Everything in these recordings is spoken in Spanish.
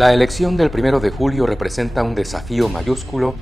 La elección del primero de julio representa un desafío mayúsculo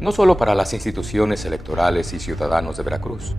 no solo para las instituciones electorales y ciudadanos de Veracruz,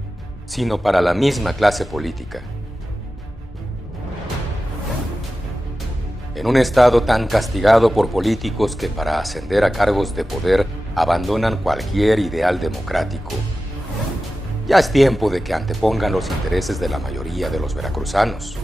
sino para la misma clase política. En un estado tan castigado por políticos que para ascender a cargos de poder abandonan cualquier ideal democrático, ya es tiempo de que antepongan los intereses de la mayoría de los veracruzanos.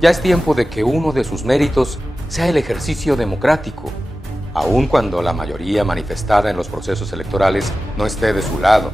Ya es tiempo de que uno de sus méritos sea el ejercicio democrático, aun cuando la mayoría manifestada en los procesos electorales no esté de su lado.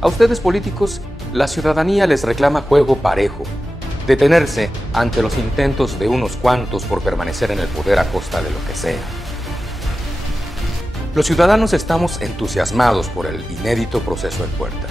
A ustedes políticos, la ciudadanía les reclama juego parejo, detenerse ante los intentos de unos cuantos por permanecer en el poder a costa de lo que sea. Los ciudadanos estamos entusiasmados por el inédito proceso en puerta.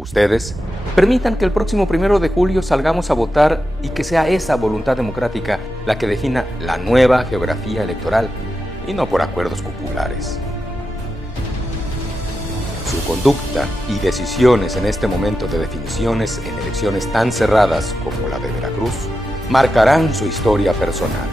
Ustedes permitan que el próximo primero de julio salgamos a votar y que sea esa voluntad democrática la que defina la nueva geografía electoral y no por acuerdos populares. Su conducta y decisiones en este momento de definiciones en elecciones tan cerradas como la de Veracruz marcarán su historia personal.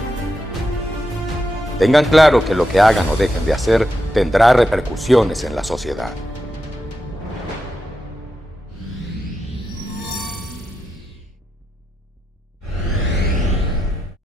Tengan claro que lo que hagan o dejen de hacer tendrá repercusiones en la sociedad.